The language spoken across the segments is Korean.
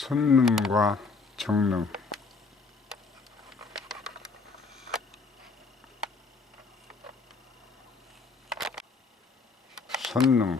선능과 정능. 선능.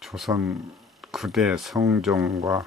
조선 구대 성종과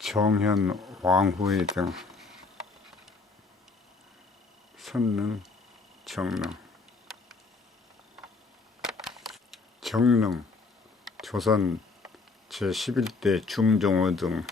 정현 왕후의 등. 선능 정능. 정능. 조선 제11대 중종호 등.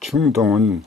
중동은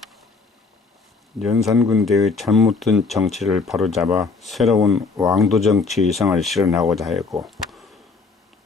연산군대의 잘못된 정치를 바로잡아 새로운 왕도 정치 이상을 실현하고자 하였고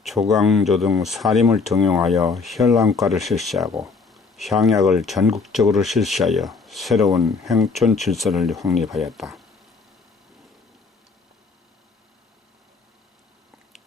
조광조 등 사림을 등용하여 혈랑과를 실시하고 향약을 전국적으로 실시하여 새로운 행촌 질서를 확립하였다.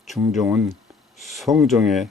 중종은 성종의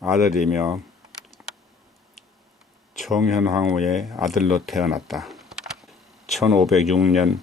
아들이며 정현황후의 아들로 태어났다. 1506년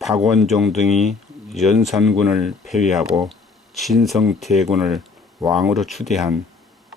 박원종 등이 연산군을 폐위하고 진성대군을 왕으로 추대한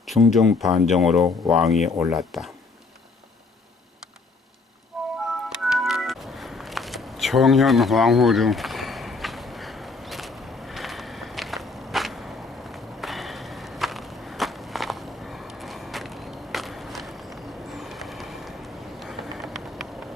중종 반정으로 왕위에 올랐다. 정현 왕후 등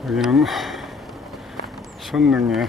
여기는 선릉의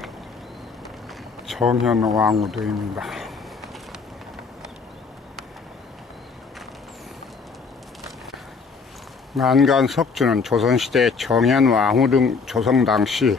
정현 왕후도입니다. 난간 석주는 조선시대 정현 왕후 등 조성 당시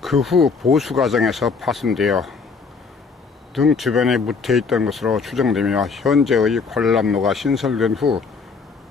그 후 보수 과정에서 파손되어 등 주변에 묻혀있던 것으로 추정되며 현재의 관람로가 신설된 후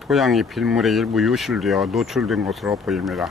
토양이 빗물에 일부 유실되어 노출된 것으로 보입니다.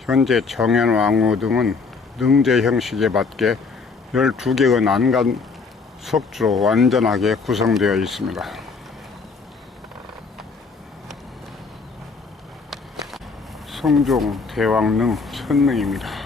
현재 정현 왕후 등은 능제 형식에 맞게 12개의 난간 석주로 완전하게 구성되어 있습니다. 성종 대왕릉 천릉입니다.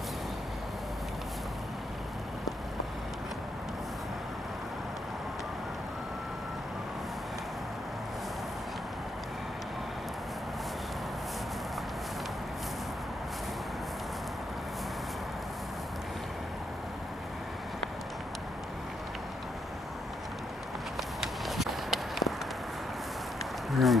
이건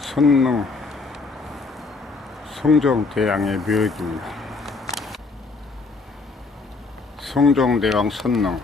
선릉 성종대왕의 묘역입니다. 성종대왕 선릉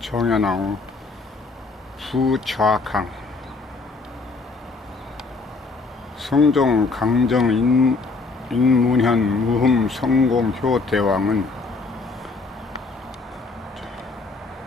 정현왕 부좌강 성종 강정 인, 인문현 무흠 성공효 대왕은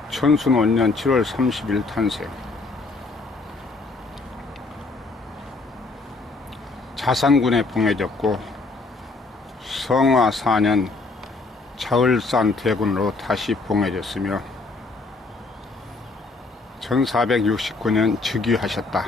천순 5년 7월 30일 탄생 자산군에 봉해졌고 성화 4년 차을산 대군으로 다시 봉해졌으며 1469년 즉위하셨다.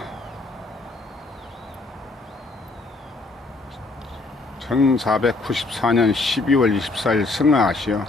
1494년 12월 24일 승하하시어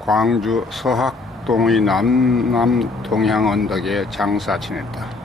광주 서학동의 남남 동향 언덕에 장사 지냈다.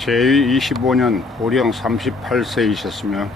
제2 25년 고령 38세이셨으며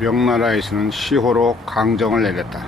명나라에서는 시호로 강정을 내렸다.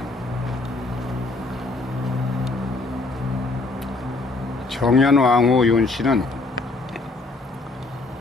정현왕후 윤씨는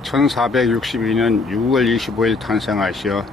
1462년 6월 25일 탄생하시어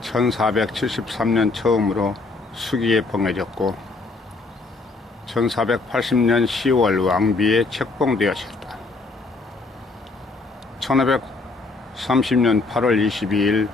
1473년 처음으로 수기에 봉해졌고 1480년 10월 왕비에 책봉되었다. 1530년 8월 22일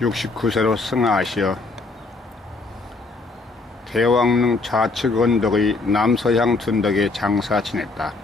69세로 승하하시어 대왕릉 좌측 언덕의 남서향 둔덕에 장사 지냈다.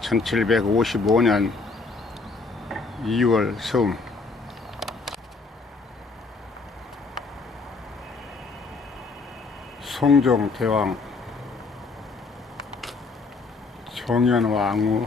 1755년 2월 서음 성종 대왕 정연왕후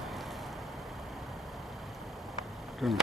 등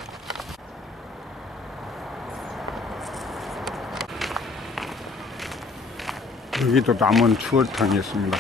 여기도 남원 추어탕이 있습니다.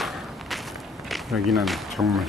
여기는 정말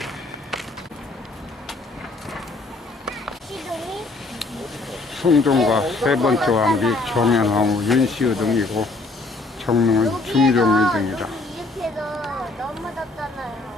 송종과 세 번째 왕비 정연왕후 윤시우 등이고 정릉은 중종의 등이다. 여기 이렇게 해서 넘어졌잖아요.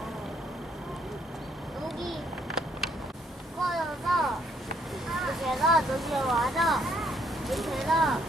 여기 꺼여서 제가 여기 와서 제가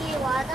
여기 와서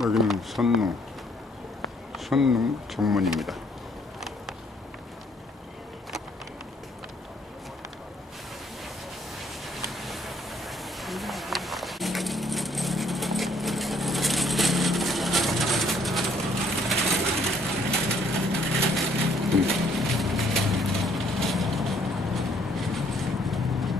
여기 여기는 선릉, 선릉 정문입니다.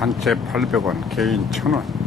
단체 800원, 개인 1000원.